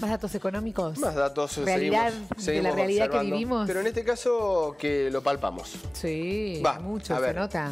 ¿Más datos económicos? Más datos. ¿Realidad seguimos, de la realidad que vivimos? Pero en este caso que lo palpamos. Sí, Va, mucho a se nota.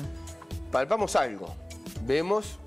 Palpamos algo. Vemos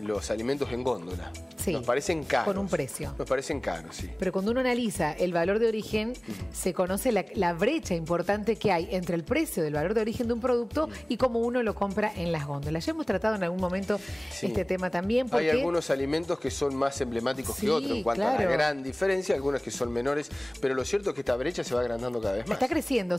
los alimentos en góndola. Sí, Nos parecen caros. con un precio. Nos parecen caros, sí. Pero cuando uno analiza el valor de origen, se conoce la, la brecha importante que hay entre el precio del valor de origen de un producto y cómo uno lo compra en las góndolas. Ya hemos tratado en algún momento Sí. este tema también. Hay algunos alimentos que son más emblemáticos Sí, que otros en cuanto a la gran diferencia, algunos que son menores, pero lo cierto es que esta brecha se va agrandando cada vez más. Está creciendo,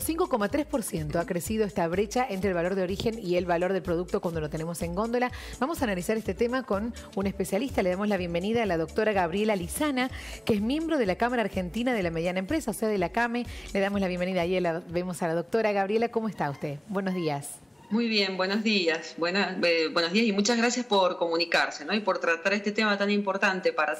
5,3% ha crecido esta brecha entre el valor de origen y el valor del producto cuando lo tenemos en góndola. Vamos a analizar este tema con un especialista. Le damos la bienvenida a la doctora Gabriela Lizana, que es miembro de la Cámara Argentina de la Mediana Empresa, o sea, de la CAME. Le damos la bienvenida ahí, la- vemos a la doctora Gabriela. ¿Cómo está usted? Buenos días. Muy bien, buenos días. Buena- eh, buenos días y muchas gracias por comunicarse ¿no? y por tratar este tema tan importante para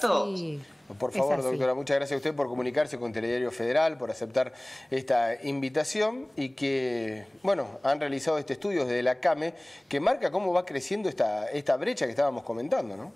todos. Sí, Por favor, doctora, muchas gracias a usted por comunicarse con Telediario Federal, por aceptar esta invitación y que, bueno, han realizado este estudio desde la CAME que marca cómo va creciendo esta, esta brecha que estábamos comentando, ¿no?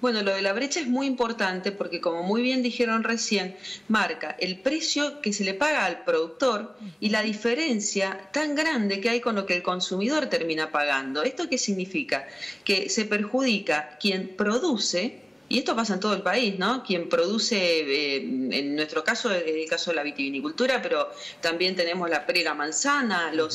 Bueno, lo de la brecha es muy importante porque, como muy bien dijeron recién, marca el precio que se le paga al productor y la diferencia tan grande que hay con lo que el consumidor termina pagando. ¿Esto qué significa? Que se perjudica quien produce. Y esto pasa en todo el país, ¿no? Quien produce, eh, en nuestro caso, es el caso de la vitivinicultura, pero también tenemos la la manzana, los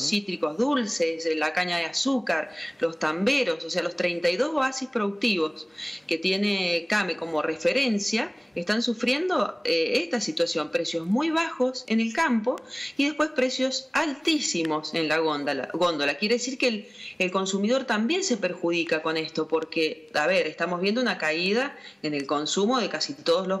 cítricos dulces, la caña de azúcar, los tamberos, o sea, los 32 oasis productivos que tiene CAME como referencia, están sufriendo eh, esta situación, precios muy bajos en el campo y después precios altísimos en la góndola. góndola. Quiere decir que el, el consumidor también se perjudica con esto, porque, a ver, estamos viendo una caída en el consumo de casi todos los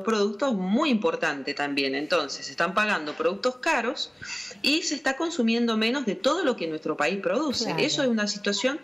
productos muy importante también. Entonces, se están pagando productos caros y se está consumiendo menos de todo lo que nuestro país produce. Claro. Eso es una situación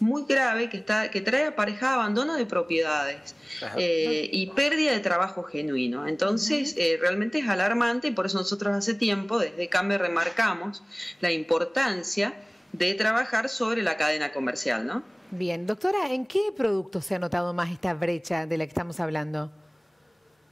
muy grave que, está, que trae aparejada abandono de propiedades eh, y pérdida de trabajo genuino. Entonces, eh, realmente es alarmante y por eso nosotros hace tiempo, desde CAME, remarcamos la importancia de trabajar sobre la cadena comercial, ¿no? Bien, doctora, ¿en qué productos se ha notado más esta brecha de la que estamos hablando?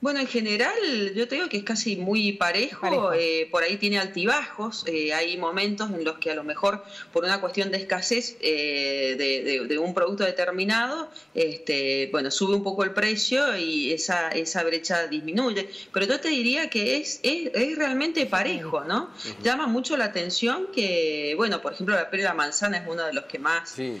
Bueno, en general yo te digo que es casi muy parejo, Parejo. eh, por ahí tiene altibajos, eh, hay momentos en los que a lo mejor por una cuestión de escasez eh, de, de- de un producto determinado, este, bueno, sube un poco el precio y esa, esa brecha disminuye, pero yo te diría que es, es, es realmente parejo, ¿no? Llama mucho la atención que, bueno, por ejemplo, la pera y la manzana es uno de los que más Sí.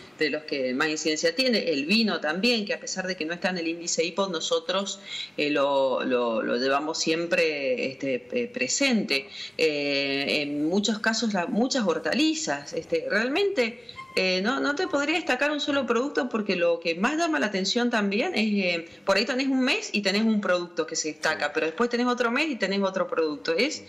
de los que más incidencia tiene, el vino también, que a pesar de que no está en el índice IPOD, nosotros eh, lo, lo- lo llevamos siempre este, presente. Eh, en muchos casos, la- muchas hortalizas. Este, realmente eh, no, no te podría destacar un solo producto porque lo que más llama la atención también es, eh, por ahí tenés un mes y tenés un producto que se destaca, pero después tenés otro mes y tenés otro producto. Es,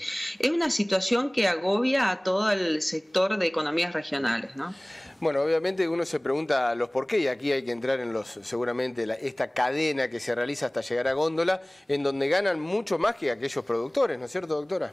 es una situación que agobia a todo el sector de economías regionales, ¿no? Bueno, obviamente uno se pregunta los por qué y aquí hay que entrar en los seguramente la- esta cadena que se realiza hasta llegar a góndola, en donde ganan mucho más que aquellos productores, ¿no es cierto, doctora?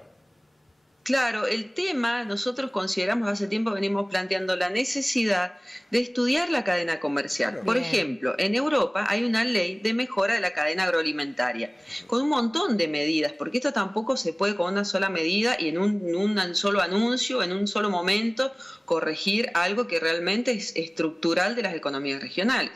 Claro, el tema, nosotros consideramos, hace tiempo venimos planteando la necesidad de estudiar la cadena comercial. Por Bien. ejemplo, en Europa hay una ley de mejora de la cadena agroalimentaria, con un montón de medidas, porque esto tampoco se puede con una sola medida y en un, en un solo anuncio, en un solo momento, corregir algo que realmente es estructural de las economías regionales.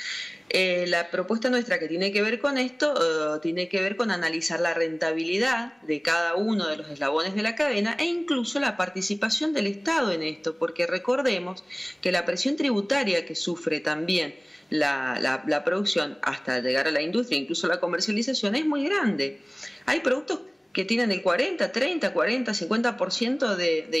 Eh, la propuesta nuestra que tiene que ver con esto eh, tiene que ver con analizar la rentabilidad de cada uno de los eslabones de la cadena e incluso la participación del Estado en esto, porque recordemos que la presión tributaria que sufre también la, la- la producción hasta llegar a la industria, incluso la comercialización, es muy grande. Hay productos que tienen el 40, 30, 40, 50% de, de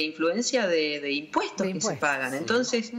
influencia de, de impuestos De que se pagan. Entonces,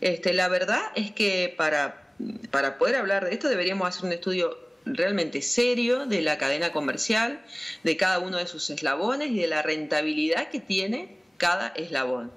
este, la verdad es que para, para poder hablar de esto deberíamos hacer un estudio realmente serio de la cadena comercial, de cada uno de sus eslabones y de la rentabilidad que tiene cada eslabón.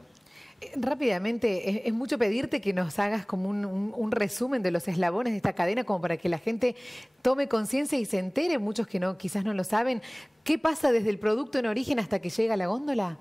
Rápidamente, es, mucho pedirte que nos hagas como un resumen de los eslabones de esta cadena, como para que la gente tome conciencia y se entere, muchos que no, quizás no lo saben, qué pasa desde el producto en origen hasta que llega a la góndola.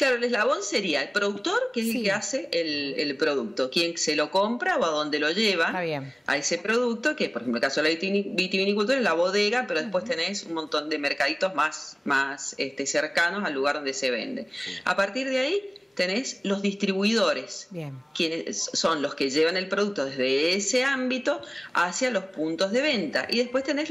Claro, el eslabón sería el productor, que es el que hace el, producto, quien se lo compra o a dónde lo lleva a ese producto, que por ejemplo en el caso de la vitivinicultura es la bodega, pero después tenés un montón de mercaditos más, más este, cercanos al lugar donde se vende. A partir de ahí tenés los distribuidores, quienes son los que llevan el producto desde ese ámbito hacia los puntos de venta. Y después tenés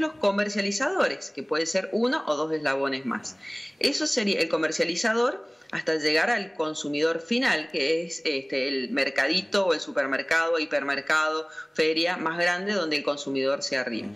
los comercializadores, que puede ser uno o dos eslabones más. Eso sería el comercializador hasta llegar al consumidor final, que es este, el mercadito o el supermercado, hipermercado, feria más grande donde el consumidor se arriba.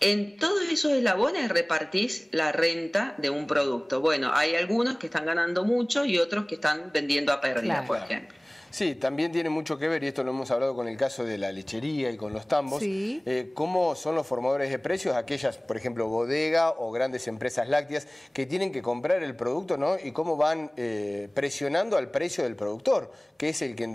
En todos esos eslabones repartís la renta de un producto. Bueno, hay algunos que están ganando mucho y otros que están vendiendo a pérdida, por ejemplo. Sí, también tiene mucho que ver, y esto lo hemos hablado con el caso de la lechería y con los tambos, eh, cómo son los formadores de precios, aquellas, por ejemplo, bodega o grandes empresas lácteas que tienen que comprar el producto, ¿no? Y cómo van eh, presionando al precio del productor, que es el que en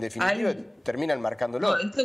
definitiva termina marcándolo esto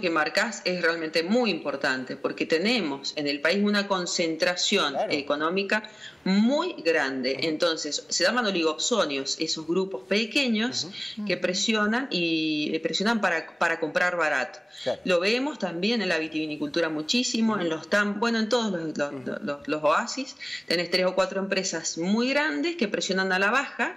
que marcas es realmente muy importante porque tenemos en el país una concentración económica muy grande. Entonces, se llaman oligopsonios, esos grupos pequeños que presionan y presionan para, para comprar barato. Lo vemos también en la vitivinicultura muchísimo, en los tan, bueno, en todos los, los, oasis. Tenés tres o cuatro empresas muy grandes que presionan a la baja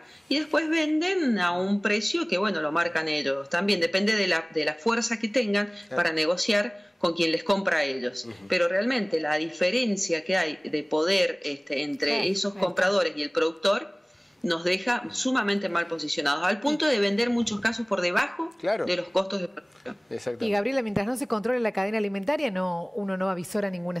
y después venden a un precio que, bueno, lo marcan ellos. También depende de la, de la fuerza que tengan para negociar con quien les compra a ellos. Pero realmente la diferencia que hay de poder este, entre esos compradores y el productor nos deja sumamente mal posicionados, al punto de vender muchos casos por debajo de los costos de producción. Y Gabriela, mientras no se controle la cadena alimentaria, no, uno no avisora ninguna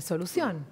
solución.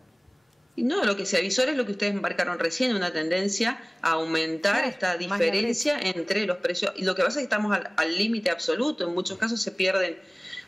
No, lo que se avisora es lo que ustedes marcaron recién, una tendencia a aumentar esta diferencia entre los precios. Y lo que pasa es que estamos al límite absoluto, en muchos casos se pierden.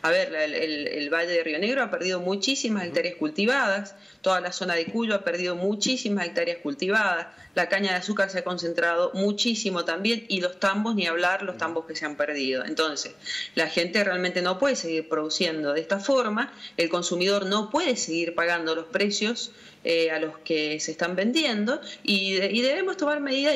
A ver, el, Valle de Río Negro ha perdido muchísimas hectáreas cultivadas, toda la zona de Cuyo ha perdido muchísimas hectáreas cultivadas, la caña de azúcar se ha concentrado muchísimo también. Y los tambos, ni hablar, los tambos que se han perdido. Entonces, la gente realmente no puede seguir produciendo de esta forma, el consumidor no puede seguir pagando los precios eh, a los que se están vendiendo y, y debemos tomar medidas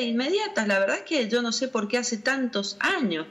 inmediatas. La verdad es que yo no sé por qué hace tantos años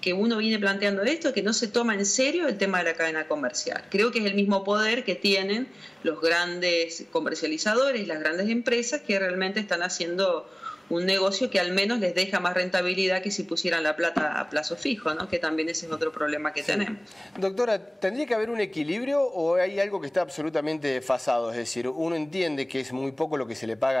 que uno viene planteando esto, que no se toma en serio el tema de la cadena comercial. Creo que es el mismo poder que tienen los grandes comercializadores, las grandes empresas que realmente están haciendo un negocio que al menos les deja más rentabilidad que si pusieran la plata a plazo fijo, ¿no? que también ese es otro problema que tenemos. Doctora, ¿tendría que haber un equilibrio o hay algo que está absolutamente desfasado? Es decir, uno entiende que es muy poco lo que se le paga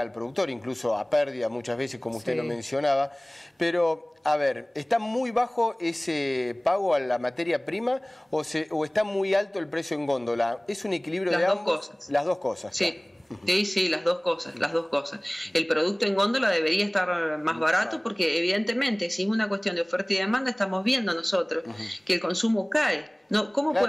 al productor, incluso a pérdida muchas veces, como usted lo mencionaba, pero a ver, ¿está muy bajo ese pago a la materia prima o, o está muy alto el precio en góndola? ¿Es un equilibrio Las de dos cosas. Las dos cosas. Sí. Sí, sí, las dos cosas, las dos cosas. El producto en góndola debería estar más barato porque evidentemente si es una cuestión de oferta y demanda estamos viendo nosotros que el consumo cae. No, ¿Cómo puede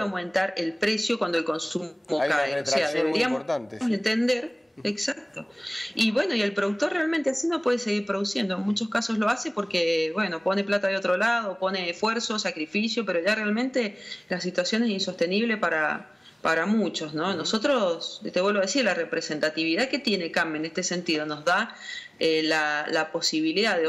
aumentar el precio cuando el consumo cae? O sea, deberíamos entender Exacto. Y bueno, y el productor realmente así no puede seguir produciendo. En muchos casos lo hace porque, bueno, pone plata de otro lado, pone esfuerzo, sacrificio, pero ya realmente la situación es insostenible para, para muchos, ¿no? Nosotros, te vuelvo a decir, la representatividad que tiene CAM en este sentido nos da eh, la, posibilidad de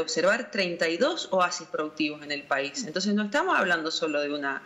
observar 32 oasis productivos en el país. Entonces no estamos hablando solo de una,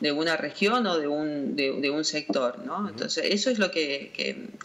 de una región o de un, de, un sector, ¿no? Entonces eso es lo que,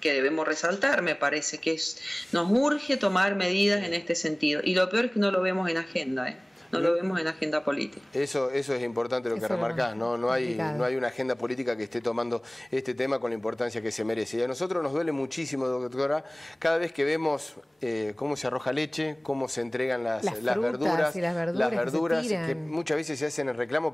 que, debemos resaltar, me parece, que es, nos urge tomar medidas en este sentido. Y lo peor es que no lo vemos en agenda, ¿eh? No lo vemos en agenda política. Eso, eso es importante lo que remarcás, ¿no? No hay, no hay una agenda política que esté tomando este tema con la importancia que se merece. Y a nosotros nos duele muchísimo, doctora, cada vez que vemos eh, cómo se arroja leche, cómo se entregan las, verduras, las verduras, que, muchas veces se hacen el reclamo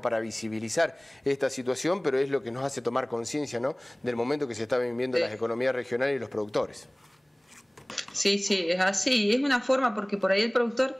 para visibilizar esta situación, pero es lo que nos hace tomar conciencia ¿no? del momento que se está viviendo las economías regionales y los productores. Sí, sí, es así. Es una forma porque por ahí el productor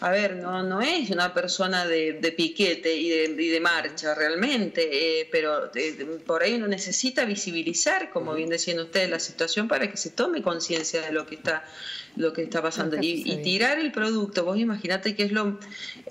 a ver, no, no es una persona de, piquete y de, marcha realmente, eh, pero eh, por ahí uno necesita visibilizar, como bien decían ustedes, la situación para que se tome conciencia de lo que está lo que está pasando. Y, tirar el producto vos imaginate que es lo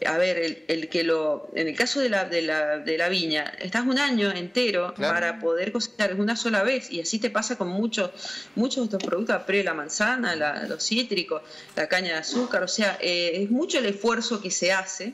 a ver el, que lo en el caso de la, de la, de la viña estás un año entero para poder cosechar una sola vez y así te pasa con muchos muchos de estos productos pre la manzana los cítricos la caña de azúcar o sea eh, es mucho el esfuerzo que se hace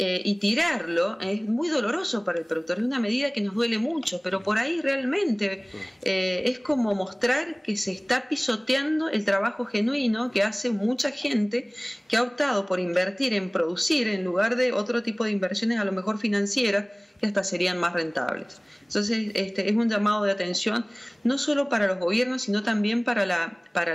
eh, y tirarlo es muy doloroso para el productor. Es una medida que nos duele mucho, pero por ahí realmente eh, es como mostrar que se está pisoteando el trabajo genuino que hace mucha gente que ha optado por invertir en producir en lugar de otro tipo de inversiones, a lo mejor financieras, hasta serían más rentables. Entonces, este, es un llamado de atención no solo para los gobiernos, sino también para la, para,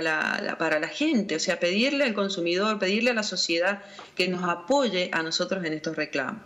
la, para la gente, o sea, pedirle al consumidor, pedirle a la sociedad que nos apoye a nosotros en estos reclamos.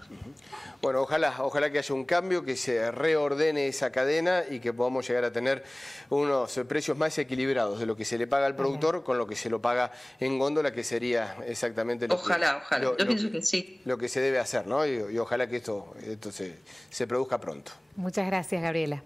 Bueno, ojalá, ojalá que haya un cambio, que se reordene esa cadena y que podamos llegar a tener unos precios más equilibrados de lo que se le paga al productor con lo que se lo paga en góndola, que sería exactamente lo ojalá, que... Ojalá, ojalá. Yo pienso que sí. Lo que se debe hacer, ¿no? Y, ojalá que esto, esto se, se produzca pronto. Muchas gracias, Gabriela.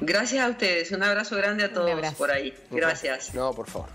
Gracias a ustedes. Un abrazo grande a todos por ahí. Gracias. No, por favor.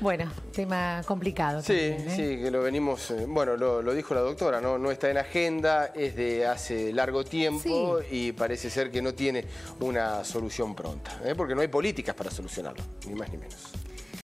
Bueno, tema complicado. Sí, ¿eh? sí, que lo venimos, eh, bueno, lo, dijo la doctora, ¿no? no está en agenda, es de hace largo tiempo y parece ser que no tiene una solución pronta, ¿eh? porque no hay políticas para solucionarlo, ni más ni menos.